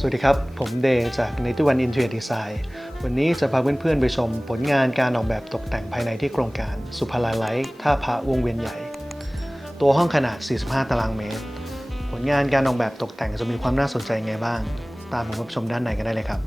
สวัสดีครับ ผมเดย์จากในตุวันอินเทียดีไซน์วันนี้จะพาเพื่อนๆไปชมผลงานการออกแบบตกแต่งภายในที่โครงการสุภาลาไลท์ท่าพระวงเวียนใหญ่ ตัวห้องขนาด 45 ตารางเมตร ผลงานการออกแบบตกแต่งจะมีความน่าสนใจไงบ้าง ตามผมไปชมด้านในกันได้เลยครับ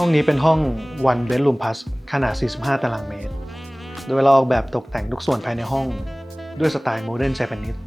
ห้องนี้เป็นห้อง one bedroom plus ขนาด 45 ตารางเมตร โดยเราออกแบบตกแต่งทุกส่วนภายในห้อง ด้วยสไตล์โมเดิร์น j จ p a n e s e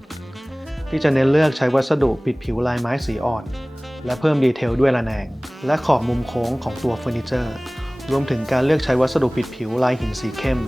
ที่จะเน้นเลือกใช้วัสดุปิดผิวลายไม้สีอ่อน และเพิ่มดีเทลด้วยระแนง และขอบมุมโค้งของตัวเฟอร์นิเจอร์ รวมถึงการเลือกใช้วัสดุปิดผิวลายหินสีเข้ม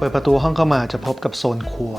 เปิดประตูห้องเข้ามาจะพบกับโซนครัว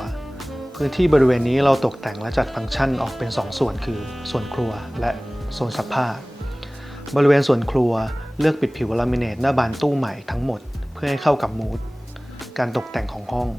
พื้นที่บริเวณนี้เราตกแต่งและจัดฟังก์ชันออกเป็น 2 ส่วนคือ ส่วนครัวและโซนซักผ้า บริเวณส่วนครัวเลือกปิดผิวลามิเนตหน้าบานตู้ใหม่ทั้งหมด เพื่อให้เข้ากับมูดการตกแต่งของห้อง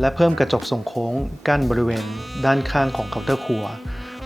และเพิ่มกระจกทรงโค้งกั้นบริเวณด้านข้างของเคาน์เตอร์ครัว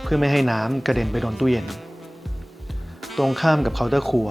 เพื่อไม่ให้น้ำกระเด็นไปโดนตู้เย็น ตรงข้ามกับเคาน์เตอร์ครัว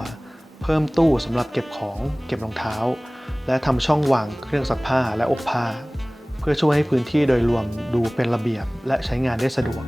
เพิ่มตู้สำหรับเก็บของเก็บรองเท้า และทำช่องวางเครื่องซักผ้าและอบผ้า เพื่อช่วยให้พื้นที่โดยรวมดูเป็นระเบียบและใช้งานได้สะดวก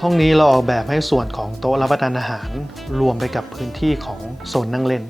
ห้องนี้เราออกแบบให้ส่วนของโต๊ะรับประทานอาหาร รวมไปกับพื้นที่ของโซนนั่งเล่น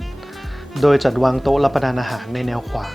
โดยจัดวางโต๊ะรับประทานอาหารในแนวขวาง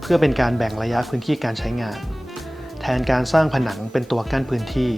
เพื่อเป็นการแบ่งระยะพื้นที่การใช้งาน แทนการสร้างผนังเป็นตัวกั้นพื้นที่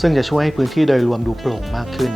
ซึ่งจะช่วยให้พื้นที่โดยรวมดูโปร่งมากขึ้น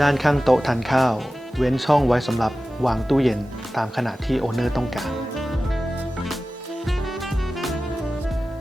ด้านข้างโต๊ะทานข้าว เว้นช่องไว้สำหรับวางตู้เย็นตามขนาดที่โอเนอร์ต้องการ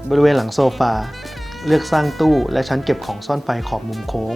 บริเวณหลังโซฟา เลือกสร้างตู้และชั้นเก็บของซ่อนไฟขอบมุมโค้ง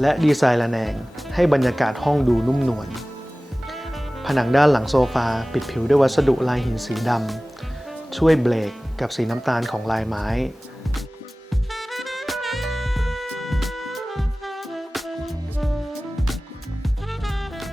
และดีไซน์ระแนงให้บรรยากาศห้องดูนุ่มนวลผนังด้านหลังโซฟาปิดผิวด้วยวัสดุลายหินสีดำช่วยเบรกกับสีน้ำตาลของลายไม้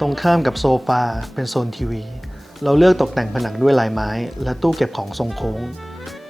ตรงข้ามกับโซฟาเป็นโซนทีวี เราเลือกตกแต่งผนังด้วยลายไม้ และตู้เก็บของทรงโค้ง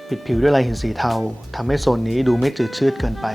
ปิดผิวด้วยลายหินสีเทาทำให้โซนนี้ดูไม่จืดชืดเกินไป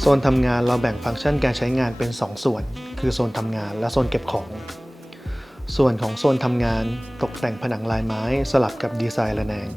โซนทำงานเราแบ่งฟังก์ชันการใช้งานเป็น 2 ส่วน คือโซนทำงานและโซนเก็บของ ส่วนของโซนทำงานตกแต่งผนังลายไม้สลับกับดีไซน์ระแนง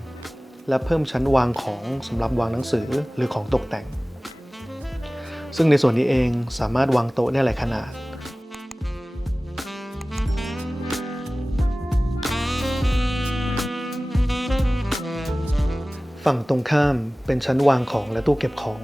และเพิ่มชั้นวางของสำหรับวางหนังสือหรือของตกแต่ง ซึ่งในส่วนนี้เองสามารถวางโต๊ะได้หลายขนาด ฝั่งตรงข้ามเป็นชั้นวางของและตู้เก็บของ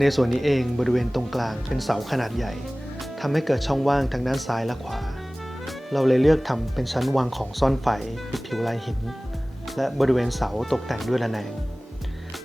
ในส่วนนี้เองบริเวณตรงกลางเป็นเสาขนาดใหญ่ทำให้เกิดช่องว่างทางด้านซ้ายและขวา เราเลยเลือกทำเป็นชั้นวางของซ่อนไฟปิดผิวลายหิน และบริเวณเสาตกแต่งด้วยระแนง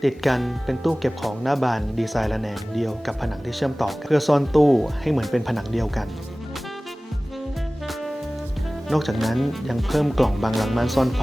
ติดกันเป็นตู้เก็บของหน้าบานดีไซน์ระแนงเดียวกับผนังที่เชื่อมต่อกันเพื่อซ่อนตู้ให้เหมือนเป็นผนังเดียวกัน นอกจากนั้นยังเพิ่มกล่องบังหลังม่านซ่อนไฟ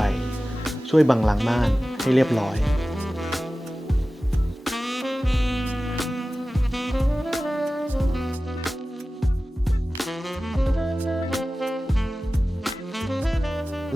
ช่วยบังหลังม่านให้เรียบร้อย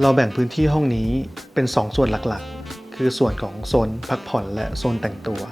เราแบ่งพื้นที่ห้องนี้เป็น 2 ส่วนหลักๆ คือส่วนของโซนพักผ่อนและโซนแต่งตัว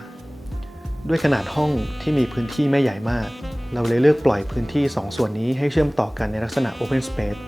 ด้วยขนาดห้องที่มีพื้นที่ไม่ใหญ่มาก เราเลยเลือกปล่อยพื้นที่ 2 ส่วนนี้ให้เชื่อมต่อกันในลักษณะ Open Space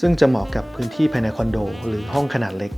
ซึ่งจะเหมาะกับพื้นที่ภายในคอนโด หรือห้องขนาดเล็ก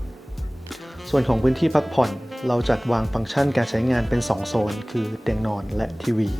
ส่วนของพื้นที่พักผ่อน เราจัดวางฟังก์ชันการใช้งานเป็น 2 โซน คือเตียงนอนและทีวี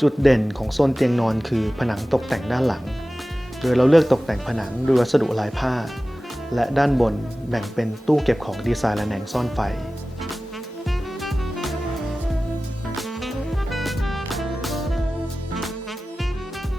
จุดเด่นของโซนเตียงนอนคือผนังตกแต่งด้านหลัง โดยเราเลือกตกแต่งผนังด้วยวัสดุลายผ้า และด้านบนแบ่งเป็นตู้เก็บของดีไซน์และแหนงซ่อนไฟ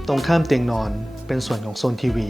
ตรงข้ามเตียงนอนเป็นส่วนของโซนทีวี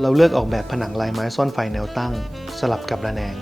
เราเลือกออกแบบผนังลายไม้ซ่อนไฟแนวตั้ง สลับกับระแนง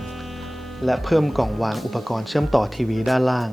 และเพิ่มกล่องวางอุปกรณ์เชื่อมต่อทีวีด้านล่าง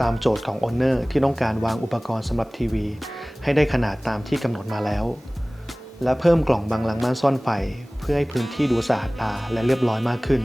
ตามโจทย์ของ Owner ที่ต้องการวางอุปกรณ์สำหรับทีวี ให้ได้ขนาดตามที่กำหนดมาแล้ว และเพิ่มกล่องบังหลังม่านซ่อนไฟ เพื่อให้พื้นที่ดูสะอาดตาและเรียบร้อยมากขึ้น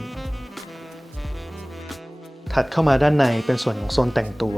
ถัดเข้ามาด้านในเป็นส่วนของโซนแต่งตัว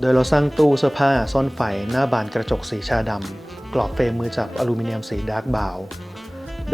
โดยเราสร้างตู้เสื้อผ้าซ่อนไฟหน้าบานกระจกสีชาดำกรอบเฟรมมือจับอลูมิเนียมสีดาร์กบาว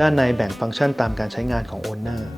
ด้านในแบ่งฟังก์ชันตามการใช้งานของโอนเนอร์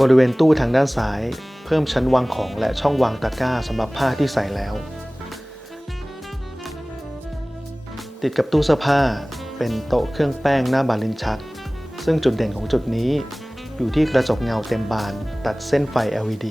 บริเวณตู้ทางด้านซ้าย เพิ่มชั้นวางของและช่องวางตะกร้าสำหรับผ้าที่ใส่แล้ว ติดกับตู้เสื้อผ้า เป็นโต๊ะเครื่องแป้งหน้าบานลิ้นชัก ซึ่งจุดเด่นของจุดนี้อยู่ที่กระจกเงาเต็มบานตัดเส้นไฟ LED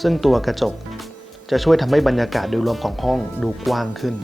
ซึ่งตัวกระจกจะช่วยทำให้บรรยากาศโดยรวมของห้องดูกว้างขึ้น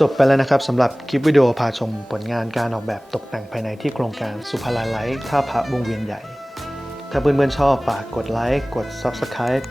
จบไปแล้วนะครับสำหรับคลิปวิดีโอพาชมผลงานการออกแบบตกแต่งภายในที่โครงการสุภาลาไลท์ท่าพระวงเวียนใหญ่ ถ้าเพื่อนๆชอบฝากกดไลค์กด Subscribe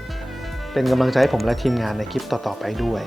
เป็นกำลังใจให้ผมและทีมงานในคลิปต่อๆไปด้วย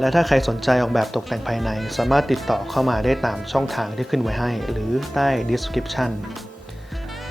และถ้าใครสนใจออกแบบตกแต่งภายใน สามารถติดต่อเข้ามาได้ตามช่องทางที่ขึ้นไว้ให้ หรือใต้ description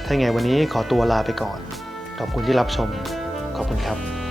ถ้าไงวันนี้ขอตัวลาไปก่อน ขอบคุณที่รับชม ขอบคุณครับ